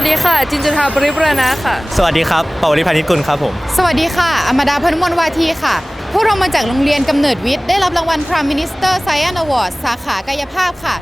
สดีค่ะ จินจุธาปริปรณะค่ะ สวัสดีครับปวริพานิชกุลครับผม สวัสดีค่ะ อมดาพนุมลวาทีค่ะ พวกเรามาจากโรงเรียนกำเนิดวิทย์ ได้รับรางวัล Prime Minister Science Award สาขากายภาพค่ะ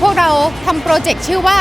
พวกเราทำโปรเจกต์ชื่อว่า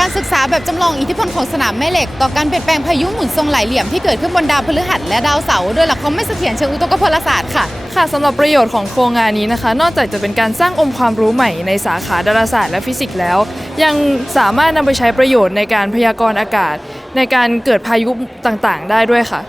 การศึกษาแบบจำลองอิทธิพลของสนามแม่เหล็ก ต่อการเปลี่ยนแปลงพายุหมุนทรงหลายเหลี่ยมที่เกิดขึ้นบนดาวพฤหัสและดาวเสาร์โดยหลักความไม่เสถียรเชิงอุตกพลศาสตร์ค่ะ ค่ะสำหรับประโยชน์ของโครงงานนี้นะคะ นอกจากจะเป็นการสร้างองค์ความรู้ใหม่ในสาขาดาราศาสตร์และฟิสิกส์แล้ว ยังสามารถนำไปใช้ประโยชน์ในการพยากรณ์อากาศ ในการเกิดพายุต่างๆ ได้ด้วยค่ะ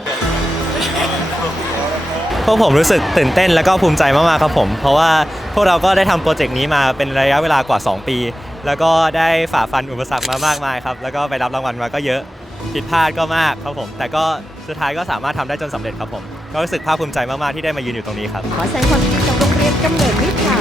พวกผมรู้สึกตื่นเต้นและก็ภูมิใจมากๆครับผม เพราะว่าพวกเราก็ได้ทำโปรเจกต์นี้มาเป็นระยะเวลากว่า 2 ปี แล้วก็ได้ฝ่าฟันอุปสรรคมามากมายครับ แล้วก็ไปรับรางวัลมาก็เยอะผิดพลาดก็มากครับผม แต่ก็สุดท้ายก็สามารถทำได้จนสำเร็จครับผม ก็รู้สึกภาคภูมิใจมาก ๆ ที่ได้มายืนอยู่ตรงนี้ครับ ขอแสดงความยินดีกับโรงเรียนกำเนิดวิทย์ค่ะ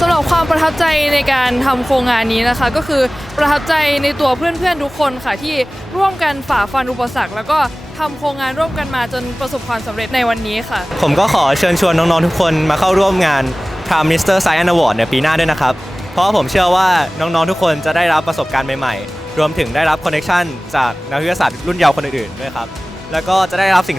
สำหรับความประทับใจในการทำโครงงานนี้นะคะ ก็คือประทับใจในตัวเพื่อน ๆ ทุกคนค่ะที่ร่วมกันฝ่าฟันอุปสรรค แล้วก็ทำโครงงานร่วมกันมาจนประสบความสำเร็จในวันนี้ค่ะ ผมก็ขอเชิญชวนน้อง ๆ ทุกคนมาเข้าร่วมงาน Prime Minister Science Award ในปีหน้าด้วยนะครับเพ ราะผมเชื่อว่าน้องๆทุกคนจะได้รับประสบการณ์ใหม่ๆ รวมถึงได้รับคอนเนคชันจากนักวิทยาศาสตร์รุ่นเยาว์คนอื่นๆด้วยครับ แล้วก็จะได้รับสิ่ง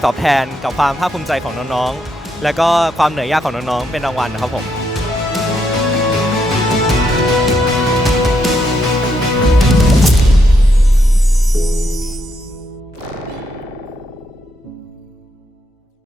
ตอบแทนกับความภาคภูมิใจของน้องๆ แล้วก็ความเหนื่อยยากของน้องๆ เป็นรางวัลนะครับผม